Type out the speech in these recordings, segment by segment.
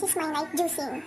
refreshing.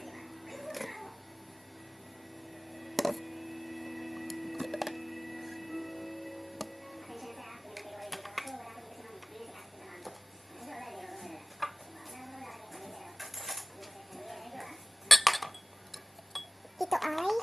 Ito ay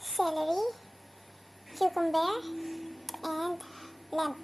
celery, cucumber, and lemon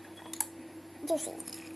juicy.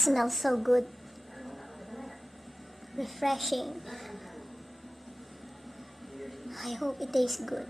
Smells so good. Refreshing. I hope it tastes good.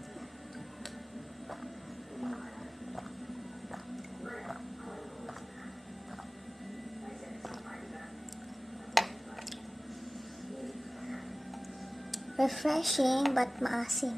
Refreshing but maasim.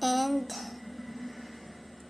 And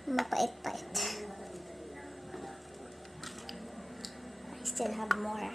mapait-pait. still have more.